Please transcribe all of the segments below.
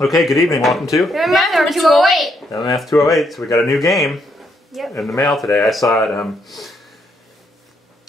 Okay, good evening. Welcome to Math number 208. LMF 208. So we got a new game Yep. in the mail today. I saw it. Um,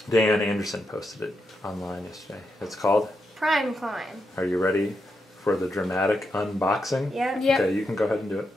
Dan Anderson posted it online yesterday. It's called Prime climb. Are you ready for the dramatic unboxing? Yeah. Yep. Okay, you can go ahead and do it.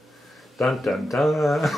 Dun dun dun.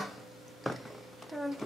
Done.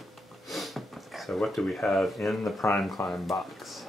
So what do we have in the Prime Climb box?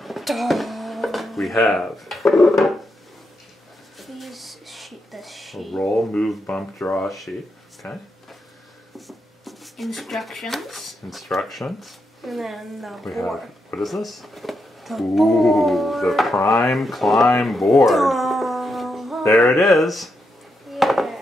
We have Please sheet this a sheet. roll, move, bump, draw sheet. Okay. Instructions. Instructions. And then the We board. have what is this? The Ooh, board. the Prime Climb board. There it is. Yeah.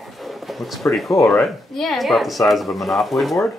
Looks pretty cool, right? Yeah. It's about the size of a Monopoly board.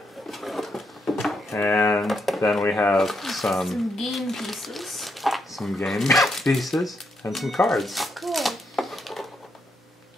And then we have some Some game pieces. some game pieces and some cards. Cool.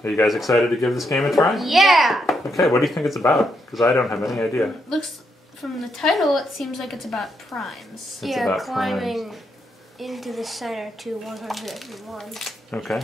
Are you guys excited to give this game a try? Yeah. Okay, what do you think it's about? Because I don't have any idea. Looks from the title, it seems like it's about primes. It's yeah, about climbing into the center to 101. Okay.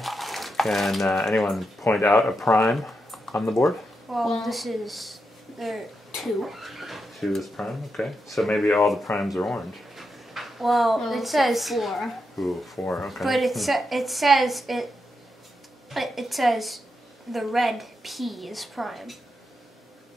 Can uh, anyone point out a prime on the board? Well, Well- this is there. Two. Two is prime. Okay. So maybe all the primes are orange. Well, Well, it says, four. Ooh, four. Okay. but it Hmm. sa- it says it. It it says the red P is prime.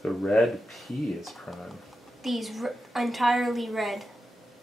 the red P is prime. These r- entirely red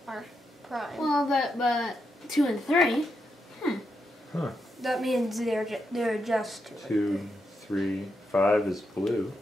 are prime. Well, but but two and three. Hmm. Huh. That means they're ju- they're just two. Two, three, five is blue.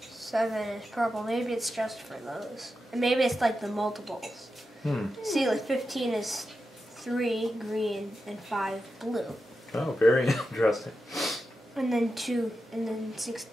Seven is purple. Maybe it's just for those. And maybe it's like the multiples. Hmm. See, like 15 is three green and five blue. Oh, very interesting. And then two, and then six,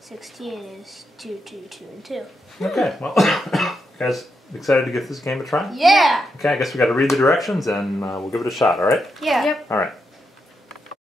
16 is two, two, two, and two. Okay. Well, guys, excited to give this game a try? Yeah! Okay, I guess we got to read the directions and uh, we'll give it a shot. All right. Yeah. Yep. All right.